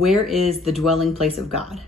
Where is the dwelling place of God?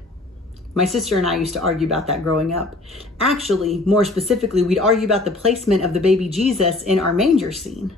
My sister and I used to argue about that growing up. Actually, more specifically, we'd argue about the placement of the baby Jesus in our manger scene.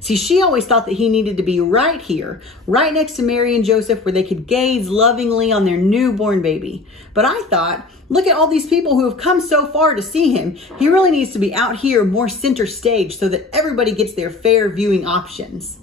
See, she always thought that he needed to be right here, right next to Mary and Joseph, where they could gaze lovingly on their newborn baby. But I thought, look at all these people who have come so far to see him. He really needs to be out here more center stage so that everybody gets their fair viewing options.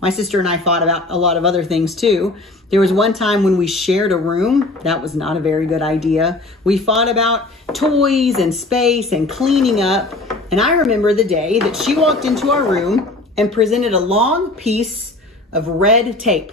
My sister and I thought about a lot of other things too. There was one time when we shared a room. That was not a very good idea. We fought about toys and space and cleaning up. And I remember the day that she walked into our room and presented a long piece of red tape.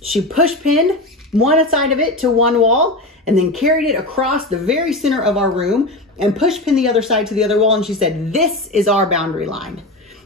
She push pinned one side of it to one wall and then carried it across the very center of our room and push pinned the other side to the other wall. And she said, This is our boundary line.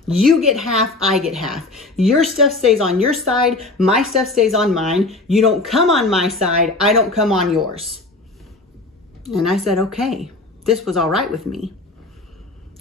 You get half, I get half. Your stuff stays on your side, my stuff stays on mine. You don't come on my side, I don't come on yours. And I said, okay, this was all right with me.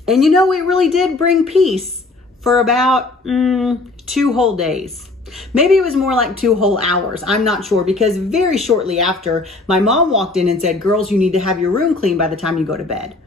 And you know, it really did bring peace for about mm, two whole days. Maybe it was more like two whole hours. I'm not sure because very shortly after, my mom walked in and said, Girls, you need to have your room clean by the time you go to bed.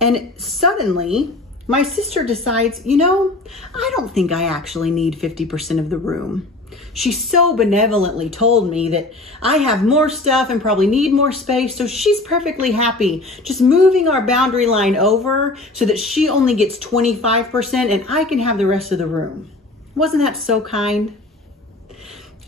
And suddenly, my sister decides, you know, I don't think I actually need 50% of the room. She so benevolently told me that I have more stuff and probably need more space, so she's perfectly happy just moving our boundary line over so that she only gets 25% and I can have the rest of the room. Wasn't that so kind?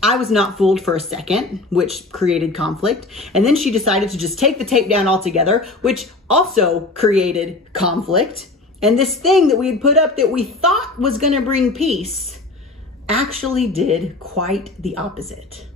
I was not fooled for a second, which created conflict. And then she decided to just take the tape down altogether, which also created conflict. And this thing that we had put up that we thought was going to bring peace actually did quite the opposite.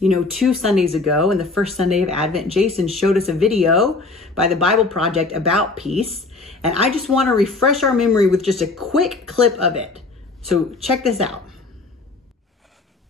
You know, two Sundays ago, in the first Sunday of Advent, Jason showed us a video by the Bible Project about peace. And I just want to refresh our memory with just a quick clip of it. So check this out.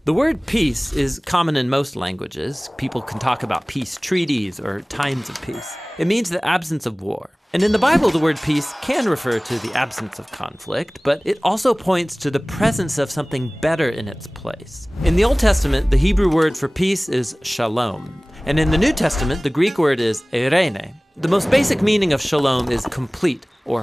The word peace is common in most languages. People can talk about peace treaties or times of peace. It means the absence of war. And in the Bible, the word peace can refer to the absence of conflict, but it also points to the presence of something better in its place. In the Old Testament, the Hebrew word for peace is shalom. And in the New Testament, the Greek word is eirene. The most basic meaning of shalom is complete or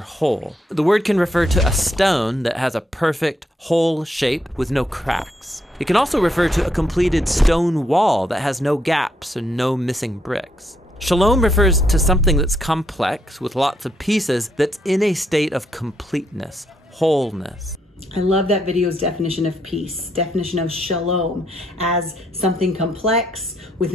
whole. The word can refer to a stone that has a perfect, whole shape with no cracks. It can also refer to a completed stone wall that has no gaps and no missing bricks. Shalom refers to something that's complex with lots of pieces that's in a state of completeness, wholeness. I love that video's definition of peace, definition of shalom as something complex with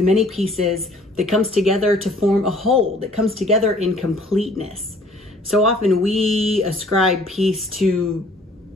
many pieces that comes together to form a whole, that comes together in completeness. So often we ascribe peace to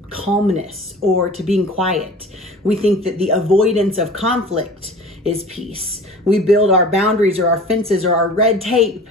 calmness or to being quiet. We think that the avoidance of conflict is peace. We build our boundaries or our fences or our red tape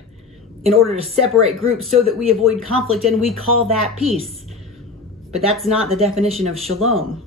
in order to separate groups so that we avoid conflict and we call that peace. But that's not the definition of shalom.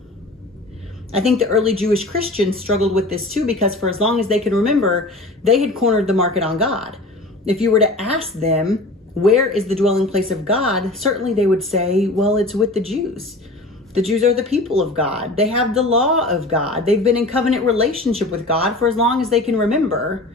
I think the early Jewish Christians struggled with this too because for as long as they can remember, they had cornered the market on God. If you were to ask them, where is the dwelling place of God? Certainly they would say, well, it's with the Jews. The Jews are the people of God. They have the law of God. They've been in covenant relationship with God for as long as they can remember.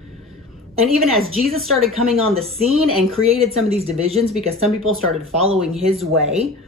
And even as Jesus started coming on the scene and created some of these divisions because some people started following his way,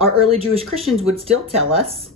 our early Jewish Christians would still tell us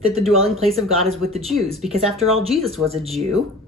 that the dwelling place of God is with the Jews because after all, Jesus was a Jew.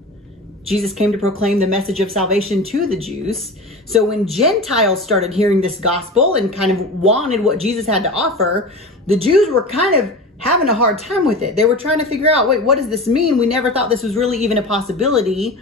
Jesus came to proclaim the message of salvation to the Jews. So when Gentiles started hearing this gospel and kind of wanted what Jesus had to offer, the Jews were kind of having a hard time with it. They were trying to figure out, wait, what does this mean? We never thought this was really even a possibility.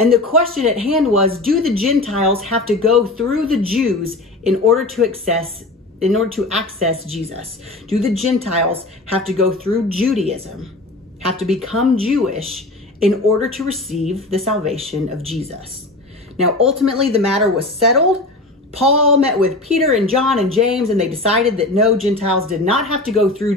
And the question at hand was, do the Gentiles have to go through the Jews in order to access in order to access Jesus? Do the Gentiles have to go through Judaism, have to become Jewish in order to receive the salvation of Jesus? Now, ultimately, the matter was settled. Paul met with Peter and John and James, and they decided that no, Gentiles did not have to go through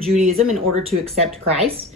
Judaism in order to accept Christ.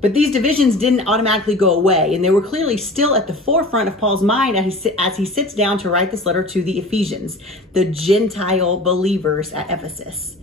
But these divisions didn't automatically go away, and they were clearly still at the forefront of Paul's mind as he, as he sits down to write this letter to the Ephesians, the Gentile believers at Ephesus.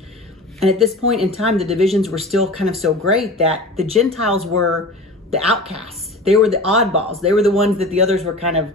And at this point in time, the divisions were still kind of so great that the Gentiles were the outcasts. They were the oddballs. They were the ones that the others were kind of,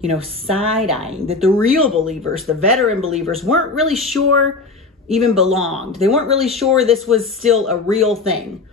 you know, side eyeing. That the real believers, the veteran believers, weren't really sure even belonged. They weren't really sure this was still a real thing.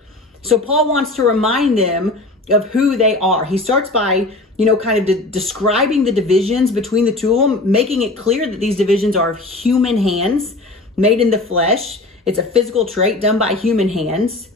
So Paul wants to remind them of who they are. He starts by, you know, kind of de- describing the divisions between the two of them, making it clear that these divisions are of human hands, made in the flesh. It's a physical trait done by human hands.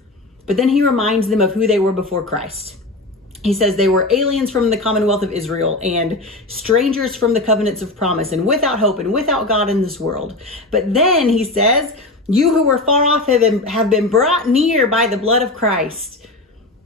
But then he reminds them of who they were before Christ. He says they were aliens from the commonwealth of Israel and strangers from the covenants of promise and without hope and without God in this world. But then he says, You who were far off have been, have been brought near by the blood of Christ.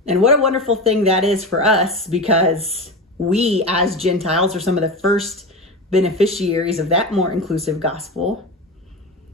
And what a wonderful thing that is for us because we, as Gentiles, are some of the first beneficiaries of that more inclusive gospel.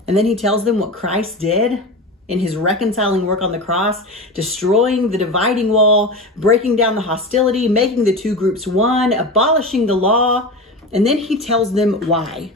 And then he tells them what Christ did in his reconciling work on the cross, destroying the dividing wall, breaking down the hostility, making the two groups one, abolishing the law. And then he tells them why.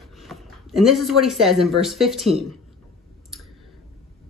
And this is what he says in verse 15.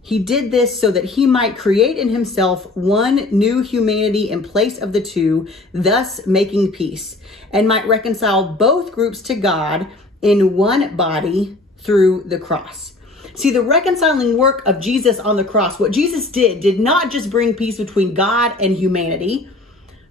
He did this so that he might create in himself one new humanity in place of the two, thus making peace, and might reconcile both groups to God in one body through the cross. See, the reconciling work of Jesus on the cross, what Jesus did, did not just bring peace between God and humanity,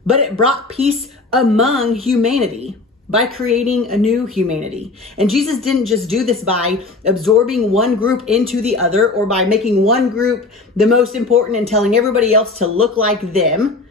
but it brought peace among humanity by creating a new humanity. And Jesus didn't just do this by absorbing one group into the other or by making one group the most important and telling everybody else to look like them.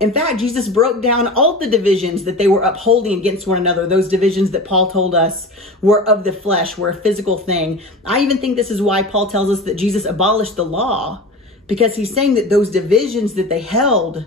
In fact, Jesus broke down all the divisions that they were upholding against one another, those divisions that Paul told us were of the flesh, were a physical thing. I even think this is why Paul tells us that Jesus abolished the law, because he's saying that those divisions that they held,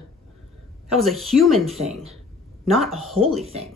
that was a human thing, not a holy thing.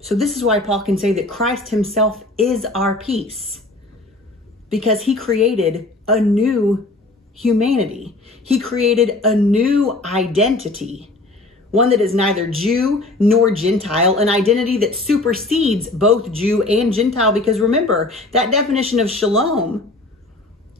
So, this is why Paul can say that Christ himself is our peace because he created a new humanity. He created a new identity, one that is neither Jew nor Gentile, an identity that supersedes both Jew and Gentile. Because remember, that definition of shalom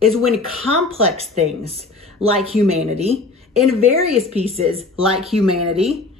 is when complex things like humanity in various pieces like humanity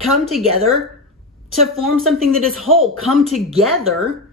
come together to form something that is whole, come together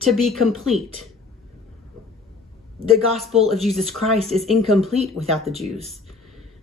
to be complete. The gospel of Jesus Christ is incomplete without the Jews.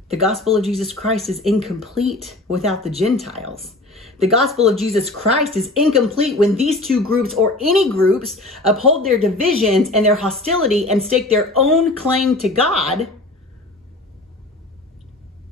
The gospel of Jesus Christ is incomplete without the Gentiles. The gospel of Jesus Christ is incomplete when these two groups or any groups uphold their divisions and their hostility and stake their own claim to God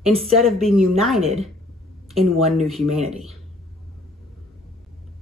instead of being united in one new humanity.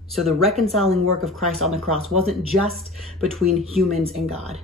So the reconciling work of Christ on the cross wasn't just between humans and God,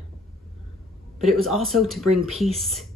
but it was also to bring peace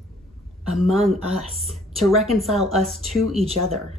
among us, to reconcile us to each other.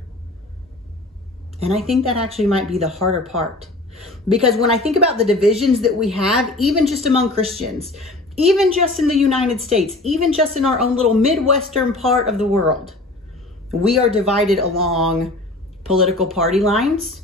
And I think that actually might be the harder part. Because when I think about the divisions that we have, even just among Christians, even just in the United States, even just in our own little Midwestern part of the world, we are divided along political party lines,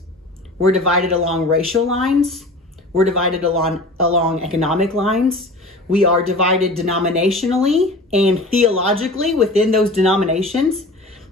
we're divided along racial lines. We're divided along, along economic lines. We are divided denominationally and theologically within those denominations.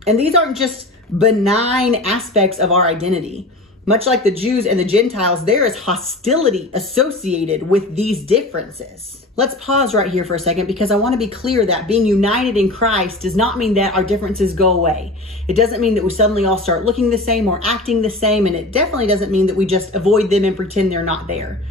And these aren't just benign aspects of our identity. Much like the Jews and the Gentiles, there is hostility associated with these differences. Let's pause right here for a second because I want to be clear that being united in Christ does not mean that our differences go away. It doesn't mean that we suddenly all start looking the same or acting the same, and it definitely doesn't mean that we just avoid them and pretend they're not there.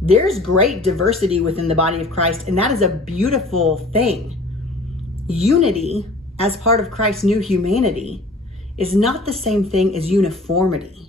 There's great diversity within the body of Christ, and that is a beautiful thing. Unity, as part of Christ's new humanity, is not the same thing as uniformity.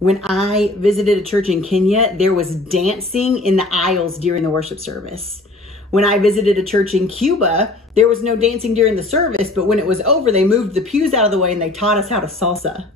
When I visited a church in Kenya, there was dancing in the aisles during the worship service. When I visited a church in Cuba, there was no dancing during the service, but when it was over, they moved the pews out of the way and they taught us how to salsa.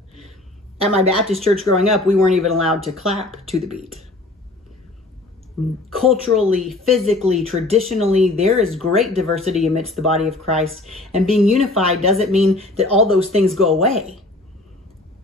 At my Baptist church growing up, we weren't even allowed to clap to the beat. Culturally, physically, traditionally, there is great diversity amidst the body of Christ, and being unified doesn't mean that all those things go away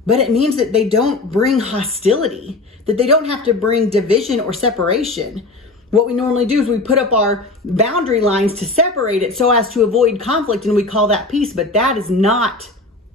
but it means that they don't bring hostility, that they don't have to bring division or separation. what we normally do is we put up our boundary lines to separate it so as to avoid conflict and we call that peace but that is not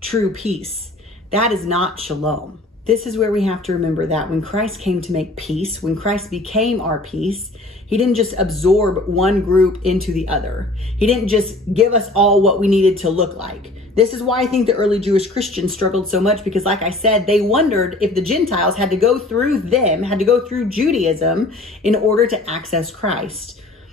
true peace that is not shalom this is where we have to remember that when Christ came to make peace, when Christ became our peace, he didn't just absorb one group into the other. He didn't just give us all what we needed to look like. This is why I think the early Jewish Christians struggled so much because, like I said, they wondered if the Gentiles had to go through them, had to go through Judaism in order to access Christ.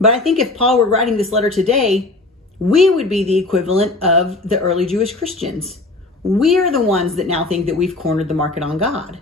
But I think if Paul were writing this letter today, we would be the equivalent of the early Jewish Christians. We're the ones that now think that we've cornered the market on God.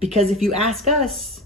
Because if you ask us,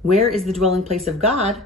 where is the dwelling place of God?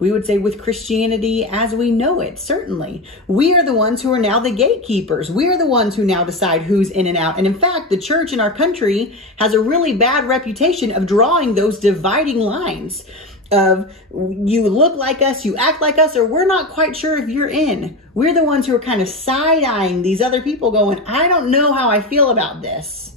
We would say with Christianity as we know it, certainly. We are the ones who are now the gatekeepers. We are the ones who now decide who's in and out. And in fact, the church in our country has a really bad reputation of drawing those dividing lines of you look like us, you act like us, or we're not quite sure if you're in. We're the ones who are kind of side eyeing these other people, going, I don't know how I feel about this.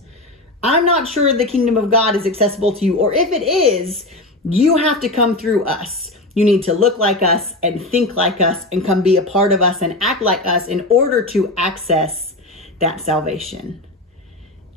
I'm not sure the kingdom of God is accessible to you, or if it is, you have to come through us. You need to look like us and think like us and come be a part of us and act like us in order to access that salvation.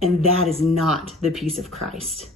And that is not the peace of Christ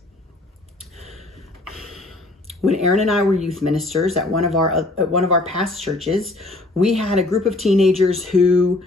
when Aaron and I were youth ministers at one of our at one of our past churches, we had a group of teenagers who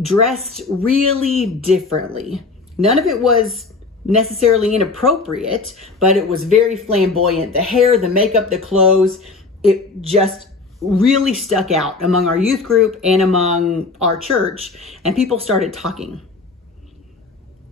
dressed really differently. None of it was necessarily inappropriate, but it was very flamboyant. The hair, the makeup, the clothes, it just really stuck out among our youth group and among our church, and people started talking.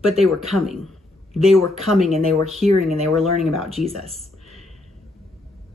But they were coming. They were coming and they were hearing and they were learning about Jesus.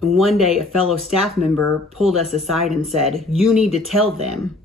And one day, a fellow staff member pulled us aside and said, You need to tell them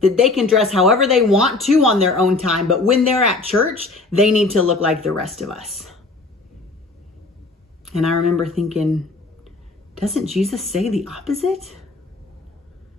that they can dress however they want to on their own time, but when they're at church, they need to look like the rest of us. And I remember thinking, doesn't Jesus say the opposite?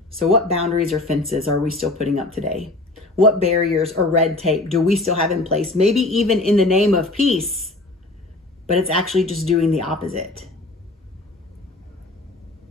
So, what boundaries or fences are we still putting up today? What barriers or red tape do we still have in place? Maybe even in the name of peace, but it's actually just doing the opposite.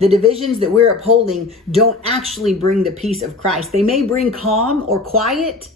The divisions that we're upholding don't actually bring the peace of Christ. They may bring calm or quiet.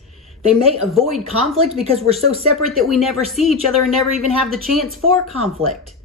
They may avoid conflict because we're so separate that we never see each other and never even have the chance for conflict.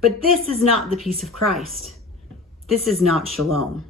But this is not the peace of Christ. This is not shalom.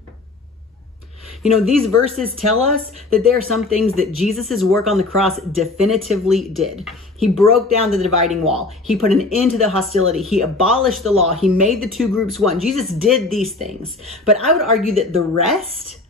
You know, these verses tell us that there are some things that Jesus' work on the cross definitively did. He broke down the dividing wall. He put an end to the hostility. He abolished the law. He made the two groups one. Jesus did these things. But I would argue that the rest,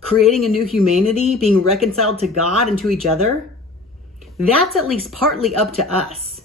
creating a new humanity, being reconciled to God and to each other, that's at least partly up to us.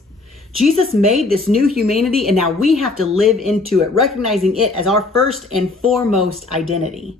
Jesus made this new humanity, and now we have to live into it, recognizing it as our first and foremost identity.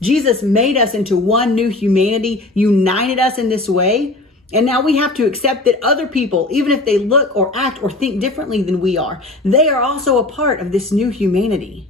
Jesus made us into one new humanity, united us in this way. And now we have to accept that other people, even if they look or act or think differently than we are, they are also a part of this new humanity.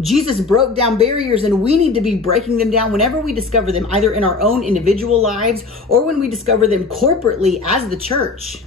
Jesus broke down barriers and we need to be breaking them down whenever we discover them, either in our own individual lives or when we discover them corporately as the church.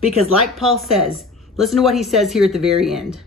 Because, like Paul says, listen to what he says here at the very end.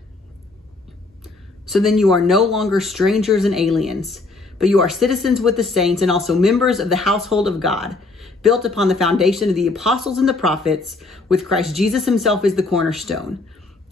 So then you are no longer strangers and aliens, but you are citizens with the saints and also members of the household of God, built upon the foundation of the apostles and the prophets, with Christ Jesus himself as the cornerstone.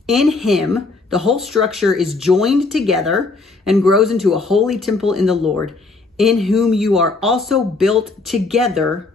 In him, the whole structure is joined together and grows into a holy temple in the Lord, in whom you are also built together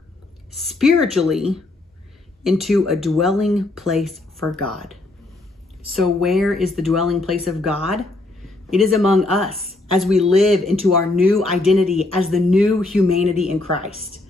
spiritually into a dwelling place for God. So, where is the dwelling place of God? It is among us as we live into our new identity as the new humanity in Christ.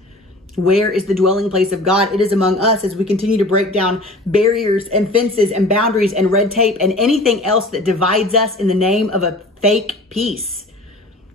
Where is the dwelling place of God? It is among us as we continue to break down barriers and fences and boundaries and red tape and anything else that divides us in the name of a fake peace.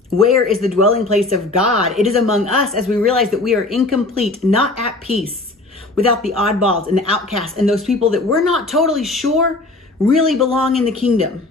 Where is the dwelling place of God? It is among us as we realize that we are incomplete, not at peace, without the oddballs and the outcasts and those people that we're not totally sure really belong in the kingdom.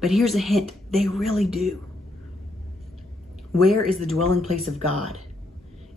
But here's a hint they really do. Where is the dwelling place of God?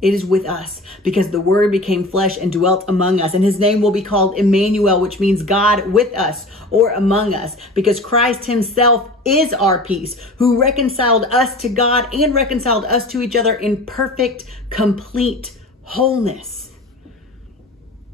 It is with us because the word became flesh and dwelt among us. And his name will be called Emmanuel, which means God with us or among us because Christ himself is our peace, who reconciled us to God and reconciled us to each other in perfect, complete wholeness.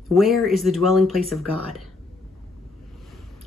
Where is the dwelling place of God?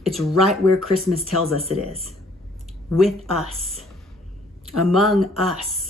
It's right where Christmas tells us it is with us, among us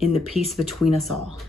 in the peace between us all.